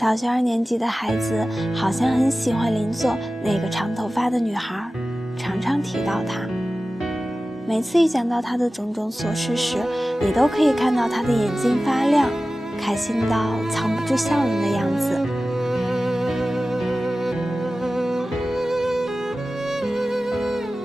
小学二年级的孩子好像很喜欢邻座那个长头发的女孩，常常提到她。每次一讲到她的种种琐事时，你都可以看到她的眼睛发亮，开心到藏不住笑容的样子。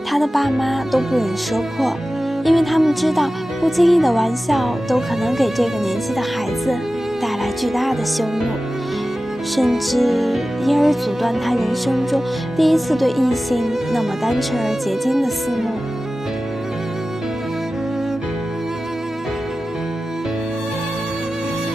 他的爸妈都不忍说破，因为他们知道不经意的玩笑都可能给这个年纪的孩子带来巨大的羞辱，甚至因而阻断他人生中第一次对异性那么单纯而洁净的思慕。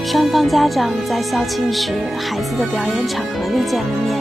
双方家长在校庆时孩子的表演场合里见了面。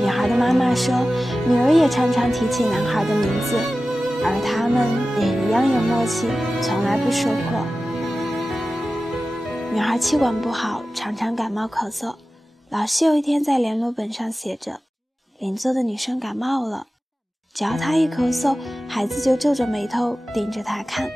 女孩的妈妈说，女儿也常常提起男孩的名字，而他们也一样有默契，从来不说破。女孩气管不好，常常感冒咳嗽。老师有一天在联络本上写着：“邻座的女生感冒了，只要她一咳嗽，孩子就皱着眉头盯着她看。”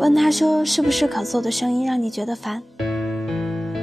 问他说：“是不是咳嗽的声音让你觉得烦？”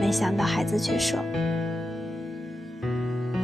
没想到孩子却说。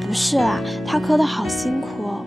不是啊，他咳得好辛苦哦，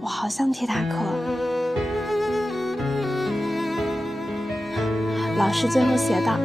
我好想替他咳。老师最后写道：“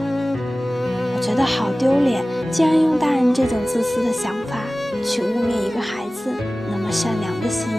觉得好丢脸，竟然用大人这种自私的想法去污蔑一个孩子那么善良的心意。”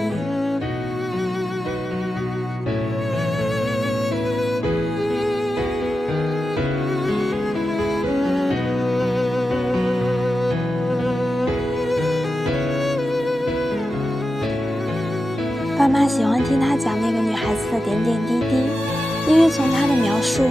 爸妈喜欢听他讲那个女孩子的点点滴滴，因为从他的描述里，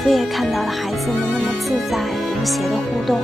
仿佛也看到了孩子们那么自在无邪的互动。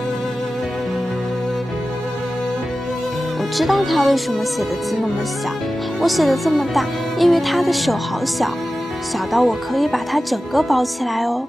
我知道他为什么写的字那么小，我写的这么大，因为他的手好小，小到我可以把他整个包起来哦。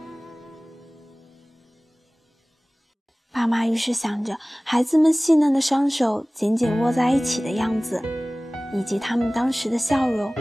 爸妈于是想着孩子们细嫩的双手紧紧握在一起的样子。以及他们当时的笑容。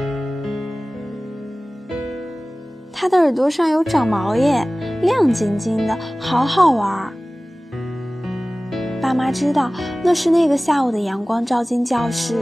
他的耳朵上有长毛耶，亮晶晶的，好好玩儿。爸妈知道那是那个下午的阳光照进教室，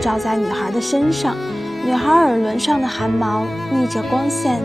照在女孩的身上，女孩耳轮上的汗毛逆着光线，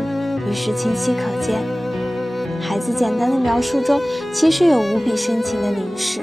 于是清晰可见。孩子简单的描述中，其实有无比深情的凝视。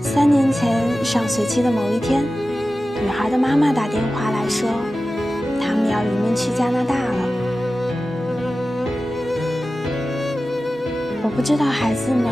三年前上学期的某一天，女孩的妈妈打电话来说，到里面去加拿大了。我不知道孩子们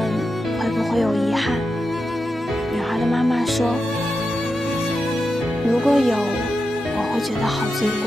会不会有遗憾。女孩的妈妈说，如果有，我会觉得好罪过。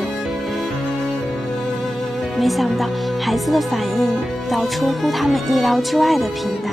没想到孩子的反应倒出乎他们意料之外的平淡。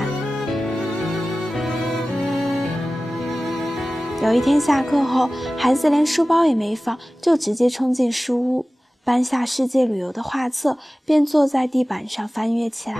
有一天下课后，孩子连书包也没放，就直接冲进书屋，搬下世界旅游的画册，便坐在地板上翻阅起来。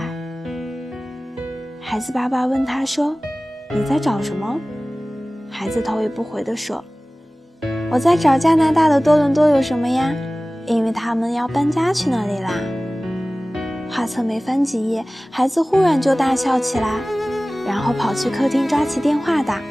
孩子爸爸问他说：“你在找什么？”孩子头也不回地说：“我在找加拿大的多伦多有什么呀？因为他们要搬家去那里啦。”画册没翻几页，孩子忽然就大笑起来，然后跑去客厅抓起电话打。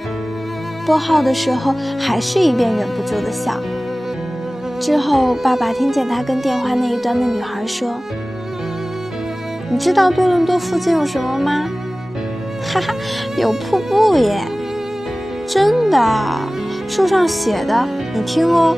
拨号的时候，还是一遍忍不住的笑。之后，爸爸听见他跟电话那一端的女孩说：“你知道多伦多附近有什么吗？”“哈哈，有瀑布耶！”“真的，书上写的。你听哦，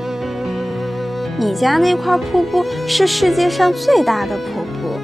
你家那块瀑布是世界上最大的瀑布。”“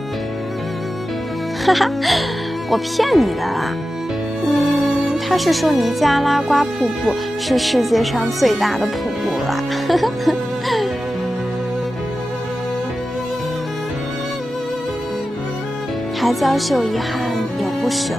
哈哈，我骗你的啦。”嗯他是说尼加拉瓜瀑布是世界上最大的瀑布啦。孩子要是有遗憾有不舍，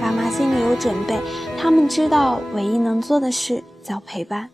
爸妈心里有准备，他们知道唯一能做的事叫陪伴。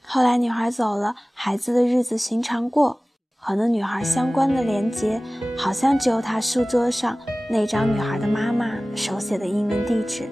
后来女孩走了，孩子的日子寻常过，和那女孩相关的连结，好像只有他书桌上那张女孩的妈妈手写的英文地址。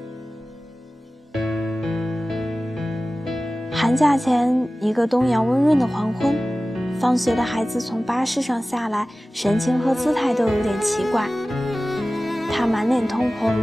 寒假前，一个东阳温润的黄昏，放学的孩子从巴士上下来，神情和姿态都有点奇怪。他满脸通红，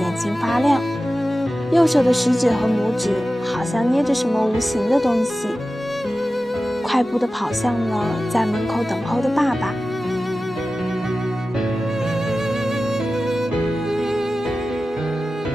眼睛发亮，右手的食指和拇指好像捏着什么无形的东西，快步地跑向了在门口等候的爸爸。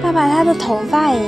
爸爸，他的头发耶！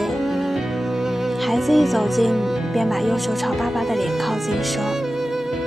孩子一走近，便把右手朝爸爸的脸靠近，说：“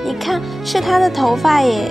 你看，是他的头发耶！”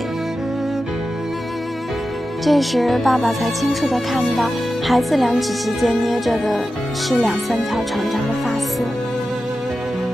这时，爸爸才清楚地看到，孩子两指之间捏着的是两三条长长的发丝。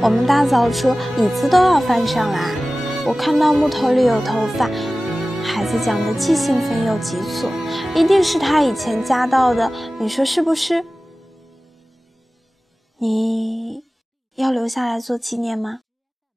我们大扫除，椅子都要翻上来。我看到木头里有头发。孩子讲的既兴奋又急促，一定是他以前夹到的，你说是不是？你要留下来做纪念吗？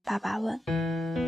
爸爸问。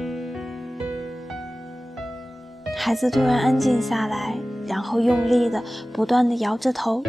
孩子突然安静下来，然后用力的、不断的摇着头。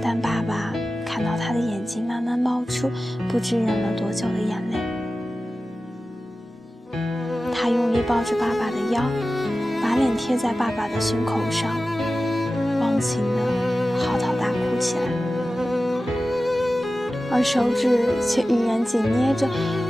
但爸爸看到他的眼睛慢慢冒出不知忍了多久的眼泪。他用力抱着爸爸的腰，把脸贴在爸爸的胸口上，忘情的嚎啕大哭起来。而手指却依然紧捏着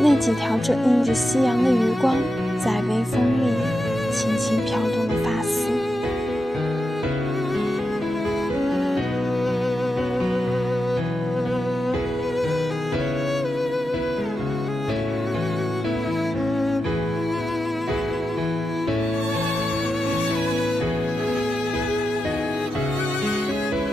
那几条正映着夕阳的余光，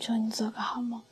祝你做个好梦。